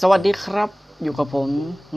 สวัสดีครับ อยู่กับผม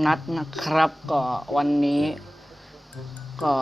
นัดนะครับ ก็วันนี้ ก็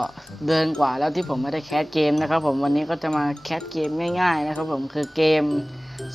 เดินกว่าแล้วที่ผมไม่ได้แคสเกมนะครับผมวันนี้ก็จะมาแคสเกมง่ายๆนะครับผมคือเกม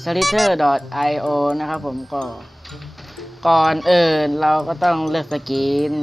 s l i t e r io นะครับผมก็ก่อนเอื่นเราก็ต้องเลือกสกิน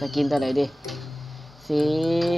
สกินตัวไหนดีสี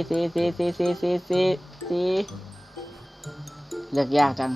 สีสีสีสีสีสีเลือกยากจัง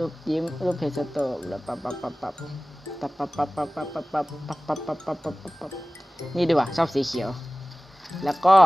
รูปยิ้มรูปเพจสโตกแล้วปับปับปับปับปับปับปับปับปับปับปับปับปับปับปับปับปับปับนี่ดีกว่าชอบสีเขียว แล้วก็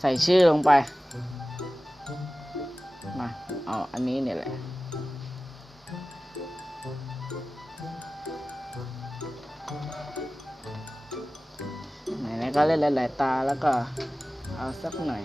ใส่ชื่อลงไป มาเอาอันนี้เนี่ยแหละไหนๆก็เล่นหลายๆตาแล้วก็เอาสักหน่อย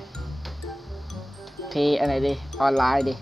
พีอะไรดี ออนไลน์ดิ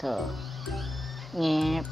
เถอะ เงียบ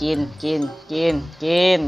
กินกินกินกิน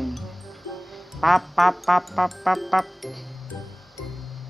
ปั๊บปั๊บปั๊บปั๊บปั๊บปั๊บ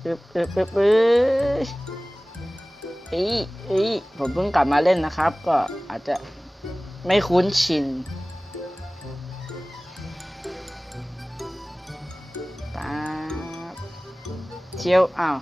อึบอึบอึบอึบอีอีผมเพิ่งกลับมาเล่นนะครับ ก็อาจจะไม่คุ้นชินปั๊บเที่ยวอ้าว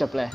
จบเลย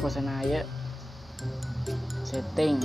โฆษณาเยอะ setting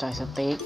จอยสติ๊ก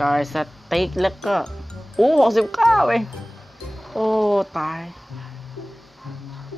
จอยสติ๊กแล้วก็ โอ้หกสิบเก้าเองโอ้ ตาย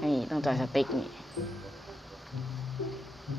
นี่ ต้องจอยสติ๊กนี่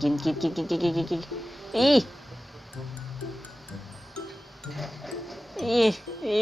กินกินกินกินกินกินกินกินอีอีอี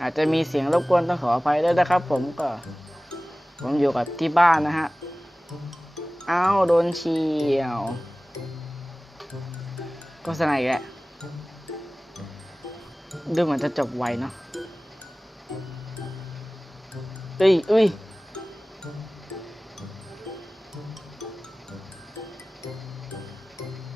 อาจจะมีเสียงรบกวนต้องขออภัยด้วยนะครับผมก็ ผมอยู่กับที่บ้านนะฮะ อ้าวโดนเฉียวก็สนายแกแล้วดูเหมือนจะจบไวเนาะเอ้ยเอ้ย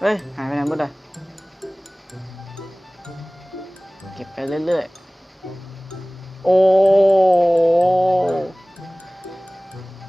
เฮ้ย หายไปไหนหมดเลยเก็บไปเรื่อยๆ โอ้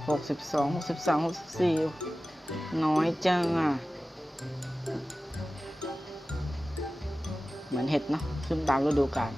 หกสิบสองหกสิบสามหกสิบสี่น้อยจังอะ เหมือนเห็ดเนาะขึ้นตามฤดูกาล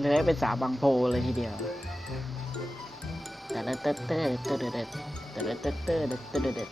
เลื้อยเป็นสาบางโพเลยทีเดียวแต่ละเตอเตอเตอเด็ดแต่ละเตอเตอเด็ดเตอเด็ด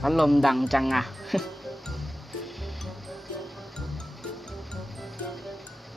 พัดลมดังจังอะ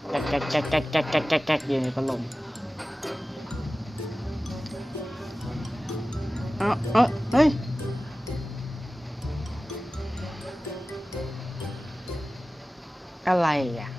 แก๊กแก๊กแก๊กแก๊กแก๊กแก๊กแก๊กแก๊กอยู่ในพัดลมเอ้าเอ้าเฮ้ยอะไรอะเ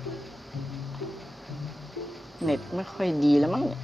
น็ตไม่ค่อยดีแล้วมั้งเนี่ย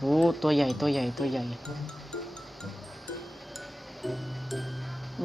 โอ้ตัวใหญ่ตัวใหญ่ตัวใหญ่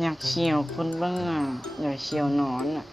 อยากเฉียวคนบ้างอะอยากเฉียวนอนอะ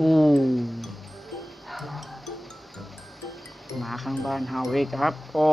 อู้มาข้างบ้านเฮาอีกครับ โอ้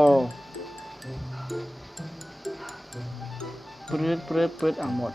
ปรืดปรืดปรืดอะหมด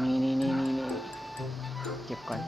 นี่นี่นี่นี่นี่เก็บก่อน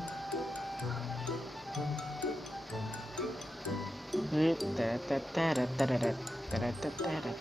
เฮ้ยแต่แต่แต่แต่แต่แต่แต่แต่แต่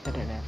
แต่แต่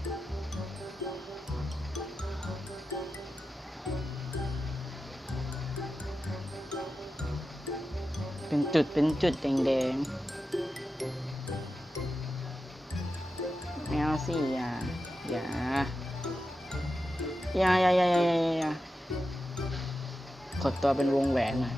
เป็นจุดเป็นจุดแดงๆไม่เอาสิอย่าอย่าอย่าอย่าอย่าอย่าอย่ากดตัวเป็นวงแหวนหน่อย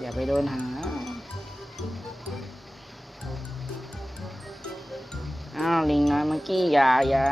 อย่าไปโดนหาอ้าวลิงน้อยเมื่อกี้อย่าอย่า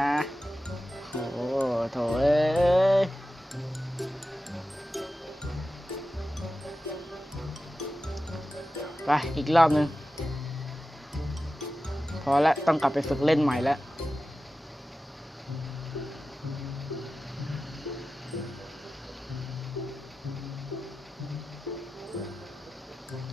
โอ้โถเอ้ อีกรอบหนึ่งพอแล้วต้องกลับไปฝึกเล่นใหม่แล้ว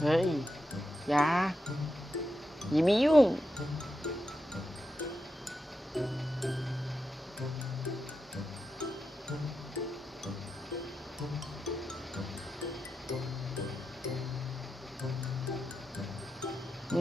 เฮ้ย อย่าอย่าไปยุ่ง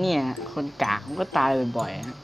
เนี่ย คนกากมันก็ตายบ่อยๆฮะ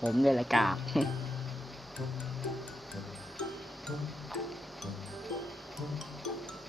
ผมเนี่ยแหละกาก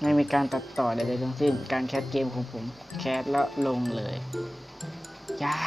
ไม่มีการตัดต่อใดๆทั้งสิ้น การแคสเกมของผม แคสแล้วลงเลยอย่า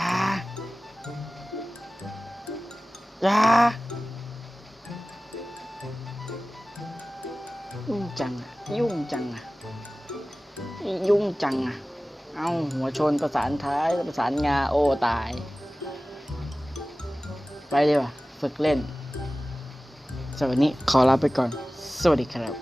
อย่ายุ่งจังอะยุ่งจังอะยุ่งจังอะ เอ้าหัวชนประสานท้ายประสานงาโอ้ตาย ไปดีกว่าฝึกเล่นสำหรับวันนี้ขอลาไปก่อน สวัสดีครับ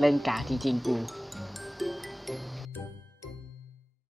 เล่นกาจริงๆกู